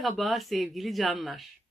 Merhaba sevgili canlar.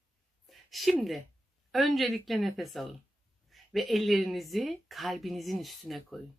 Şimdi öncelikle nefes alın ve ellerinizi kalbinizin üstüne koyun.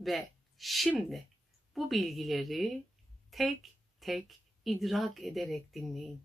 Ve şimdi bu bilgileri tek tek idrak ederek dinleyin.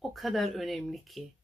O kadar önemli ki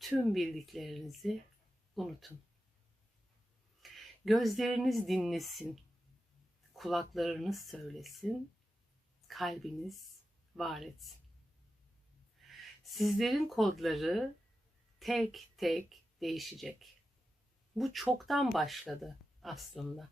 tüm bildiklerinizi unutun. Gözleriniz dinlesin, kulaklarınız söylesin, kalbiniz var etsin. Sizlerin kodları tek tek değişecek. Bu çoktan başladı aslında.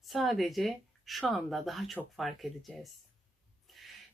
Sadece şu anda daha çok fark edeceğiz.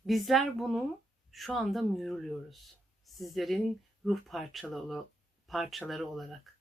Bizler bunu şu anda mühürlüyoruz. Sizlerin ruh parçaları, parçaları olarak.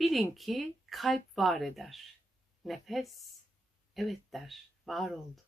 Bilin ki kalp var eder. Nefes evet der. Var oldu.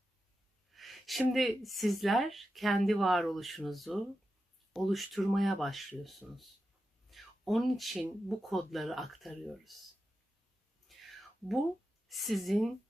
Şimdi sizler kendi varoluşunuzu oluşturmaya başlıyorsunuz. Onun için bu kodları aktarıyoruz. Bu sizin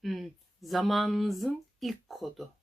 hmm, zamanınızın ilk kodu.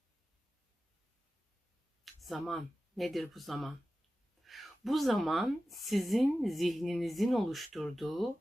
Zaman nedir bu zaman? Bu zaman sizin zihninizin oluşturduğu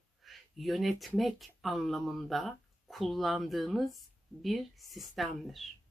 yönetmek anlamında kullandığınız bir sistemdir.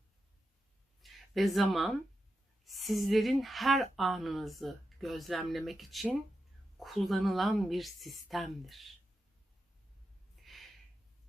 Ve zaman sizlerin her anınızı gözlemlemek için kullanılan bir sistemdir.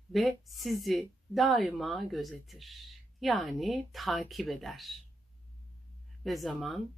Ve sizi daima gözetir. Yani takip eder. Ve zaman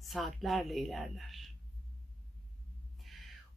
saatlerle ilerler.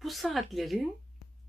Bu saatlerin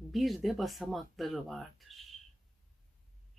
bir de basamakları vardır.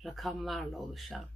Rakamlarla oluşan.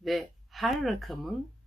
Ve her rakamın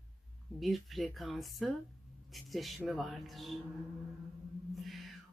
bir frekansı, titreşimi vardır.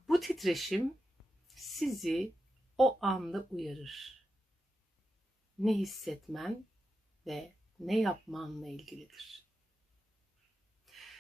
Bu titreşim sizi o anda uyarır. Ne hissetmen ve ne yapmanla ilgilidir.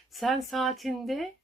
Sen saatinde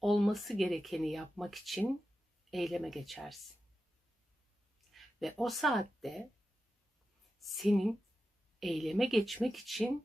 olması gerekeni yapmak için eyleme geçersin. Ve o saatte senin eyleme geçmek için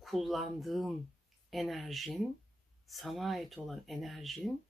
kullandığın enerjin, sana ait olan enerjin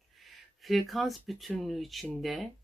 frekans bütünlüğü içinde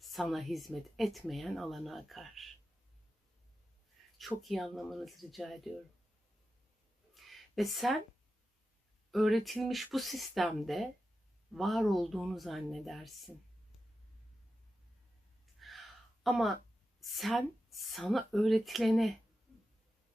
sana hizmet etmeyen alana akar. Çok iyi anlamanızı rica ediyorum. Ve sen öğretilmiş bu sistemde var olduğunu zannedersin. Ama sen sana öğretilene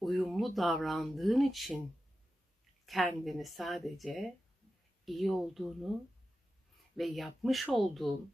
uyumlu davrandığın için kendini sadece iyi olduğunu ve yapmış olduğun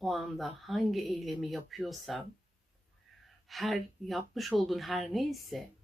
o anda hangi eylemi yapıyorsan her yapmış olduğun her neyse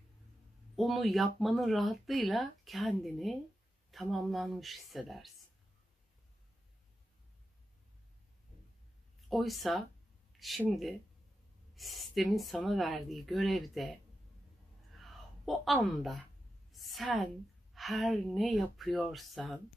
onu yapmanın rahatlığıyla kendini tamamlanmış hissedersin. Oysa şimdi sistemin sana verdiği görevde o anda sen her ne yapıyorsan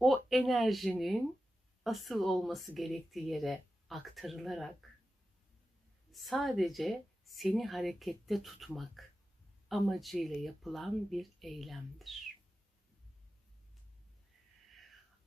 o enerjinin asıl olması gerektiği yere aktarılarak sadece seni harekette tutmak amacıyla yapılan bir eylemdir.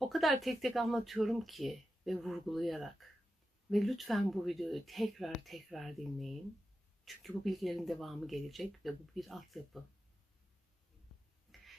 O kadar tek tek anlatıyorum ki ve vurgulayarak ve lütfen bu videoyu tekrar tekrar dinleyin. Çünkü bu bilgilerin devamı gelecek ve bu bir altyapı.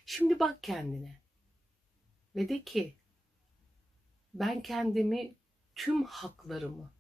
Şimdi bak kendine ve de ki ben kendimi tüm haklarımı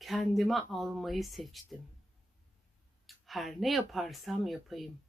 kendime almayı seçtim. Her ne yaparsam yapayım.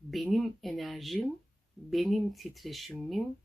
Benim enerjim, benim titreşimimin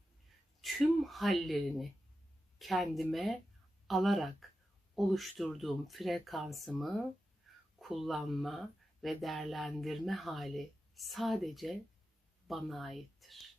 tüm hallerini kendime alarak oluşturduğum frekansımı kullanma ve değerlendirme hali sadece bana aittir.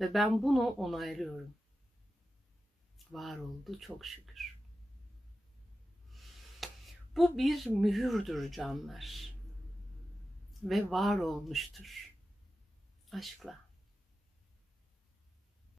Ve ben bunu onaylıyorum. Var oldu çok şükür. Bu bir mühürdür canlar. Ve var olmuştur. Aşkla.